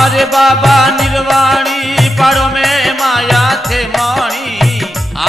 अरे बाबा निर्वाणी पारो में माया थे मणि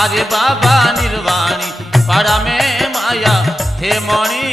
अरे बाबा निर्वाणी पारा में माया थे मणि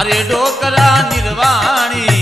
अरे डोकरा निर्वाणी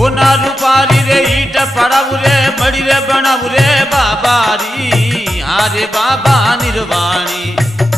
ओना रूपारी रे, ईट पड़ाऊ रे, मड़ी रे बनाऊ रे बाबारी हारे बाबा निर्वाणी,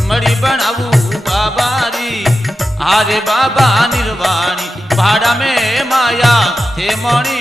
मड़ी बनाऊ बाबारी आरे बाबा निर्वाणी, भाड़ा में माया हे मणि।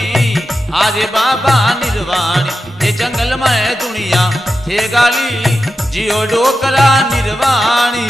आरे बाबा निर्वाणी हे जंगल में दुनिया हे गाली, जियो डोकरा निर्वाणी।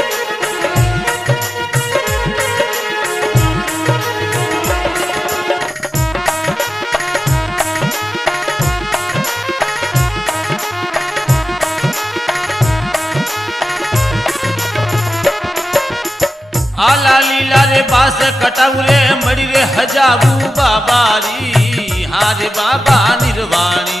से कटौले मड़ी रे हजाबू बाबारी, हारे बाबा निर्वाणी।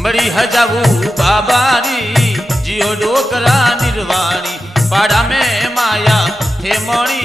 मरी हजाबू बाबारी, जियो डोकरा निर्वाणी। पाड़ा में माया थे मणि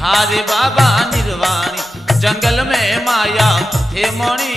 हारे बाबा निर्वाणी। जंगल में माया थे मणि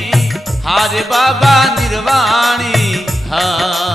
हारे बाबा निर्वाणी। हाँ।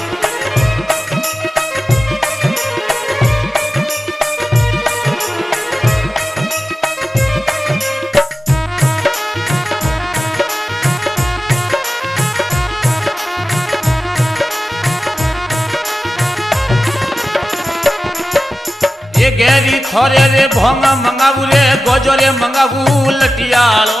गैरी थोरे रे भोंगा मंगाबू रे, गोजोरे मंगाबू लटियालो।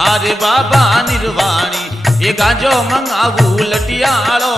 हारे बाबा निर्वाणी, ये गांजो मंगाबू लटियालो।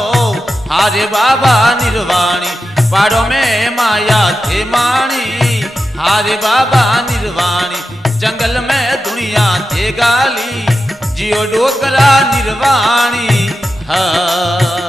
हारे बाबा निर्वाणी पारो में माया थे माणी। हारे बाबा निर्वाणी, जंगल में दुनिया थे गाली। जियो डोकरा निर्वाणी, हा।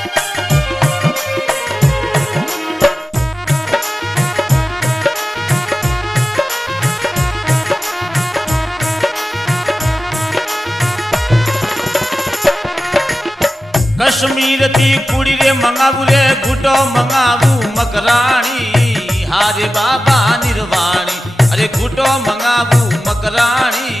કશ્મીર થી કુડી રે મંગાવું રે ઘૂંટો મંગાવું મકરાણી હારે બાબા નિર્વાણી અરે ઘૂંટો મંગાવું મકરાણી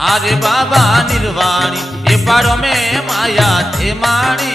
હારે બાબા નિર્વાણી એ પાડો में माया थे माणी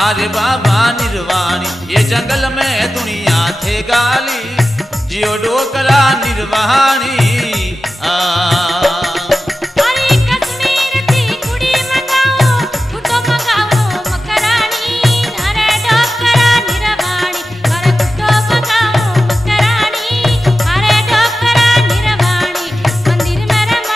आरे बाबा निर्वाणी ये जंगल में दुनिया थे गाली जियो डोकरा निर्वाणी आ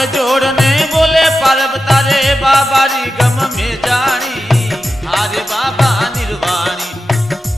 हाथ जोड़ने बोले, परब तारे बाबारी गम में जानी। हारे बाबा निर्वाणी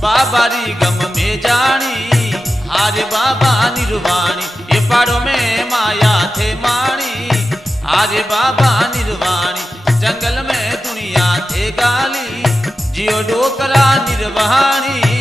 बाबारी गम में जानी। हारे बाबा निर्वाणी, ये पाड़ो में माया थे माणी हारे बाबा निर्वाणी, जंगल में दुनिया थे गाली। जियो डोकरा निर्वाणी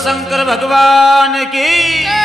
शंकर भगवान की।